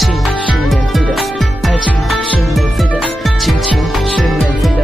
情，是免费的，爱情是免费的，亲情是免费的，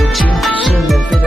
友情是免费的，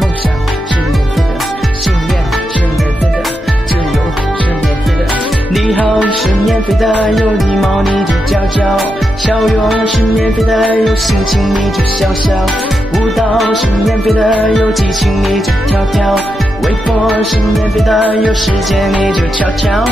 梦想是免费的，信念是免费的，自由是免费的。你好是免费的，有礼貌你就娇娇，笑容是免费的，有心情你就笑笑，舞蹈是免费的，有激情你就跳跳，微博是免费的，有时间你就瞧瞧。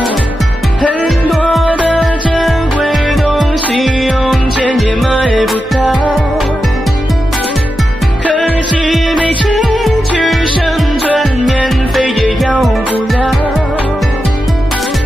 很多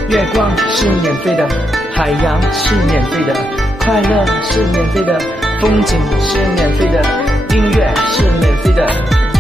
月光是免费的，海洋是免费的，快乐是免费的，风景是免费的，音乐是免费的，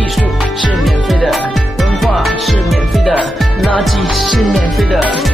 艺术是免费的，文化是免费的，垃圾是免费的。